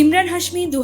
ইমরান হাশমি দু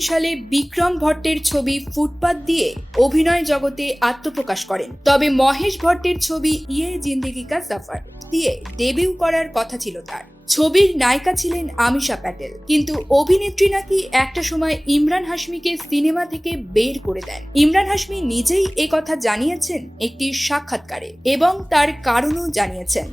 সালে বিক্রম ভট্টের ছবি ফুটপাত দিয়ে অভিনয় জগতে আত্মপ্রকাশ করেন। তবে মহেশ ভট্টের ছবি ইয়ে জিন্দেগি কা সফর দিয়ে ডেবিউ করার কথা ছিল তার। ছবির নায়িকা ছিলেন আমিষা প্যাটেল। কিন্তু অভিনেত্রী নাকি একটা সময় ইমরান হাশমিকে সিনেমা থেকে বের করে দেন। ইমরান হাশমি নিজেই কথা জানিয়েছেন একটি সাক্ষাৎকারে এবং তার কারণও জানিয়েছেন।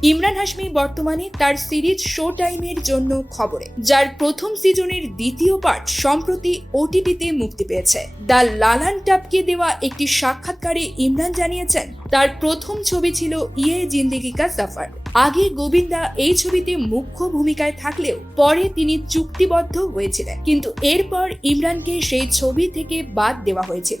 ইমরান হাশমি বর্তমানে তার সিরিজ শো টাইমের জন্য খবরে, যার প্রথম সিজনের দ্বিতীয় পার্ট সম্প্রতি ওটিটিতে মুক্তি পেয়েছে। দ্য লালান টাপকে দেওয়া একটি সাক্ষাৎকারে ইমরান জানিয়েছেন, তার প্রথম ছবি ছিল ইয়ে জিন্দেগি কা সফর আগে গোবিন্দা এই ছবিতে মুখ্য ভূমিকায় থাকলেও পরে তিনি চুক্তিবদ্ধ হয়েছিলেন। কিন্তু এরপর ইমরানকে সেই ছবি থেকে বাদ দেওয়া হয়েছিল।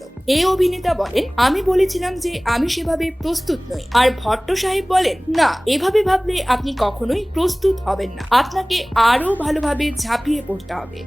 এই অভিনেতা বলেন, আমি বলেছিলাম যে আমি সেভাবে প্রস্তুত নই। আর ভট্ট সাহেব বলেন, না, এভাবে ভাবলে আপনি কখনোই প্রস্তুত হবেন না। আপনাকে আরও ভালোভাবে ঝাঁপিয়ে পড়তে হবে।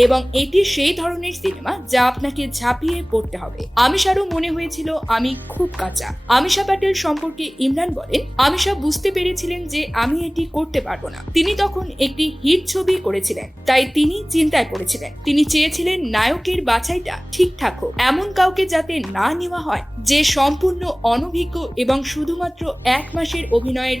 এবং এটি সেই ধরনের সিনেমা যা আপনাকে ঝাঁপিয়ে পড়তে হবে। আমিষারও মনে হয়েছিল, আমি খুব কাঁচা। আমিষা প্যাটেল সম্পর্কে ইমরান বলেন আমিষা বুঝতে পেরেছিলেন যে আমি এটি করতে পারব না। তিনি তখন একটি হিট ছবি করেছিলেন, তাই তিনি চিন্তায় পড়েছিলেন। তিনি চেয়েছিলেন নায়কের বাছাইটা ঠিকঠাক হোক, এমন কাউকে যাতে না নেওয়া হয়, যে সম্পূর্ণ অনভিজ্ঞ এবং শুধুমাত্র এক মাসের অভিনয়ের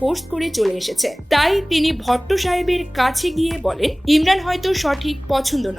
কোর্স করে চলে এসেছে। তাই তিনি ভট্ট সাহেবের কাছে গিয়ে বলেন, ইমরান হয়তো সঠিক পছন্দ নয়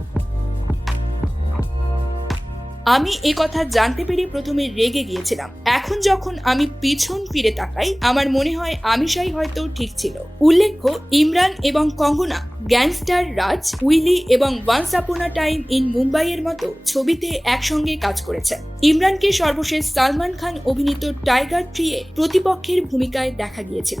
আমি এ কথা জানতে পেরে প্রথমে রেগে গিয়েছিলাম। এখন যখন আমি পিছন ফিরে তাকাই, আমার মনে হয় আমিষাই হয়তো ঠিক ছিল। উল্লেখ্য, ইমরান এবং কঙ্গনা গ্যাংস্টার রাজ, উইলি এবং ওয়ান্স আপোনা টাইম ইন মুম্বাইয়ের মতো ছবিতে একসঙ্গে কাজ করেছেন। ইমরানকে সর্বশেষ সালমান খান অভিনীত টাইগার ট্রিয়ে প্রতিপক্ষের ভূমিকায় দেখা গিয়েছিল।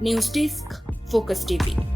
News desk, Focus TV.